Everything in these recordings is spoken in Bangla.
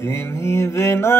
তিমিবে না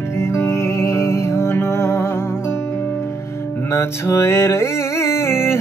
তিমি হন। না ছোয়ের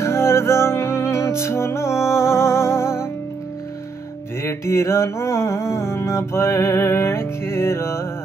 হরদম ছুন। বেটি রানো না পড়া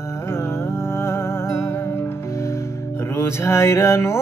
রুঝাইরানো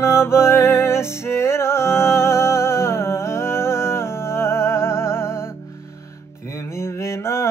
না বয়সেরা তুমি বিনা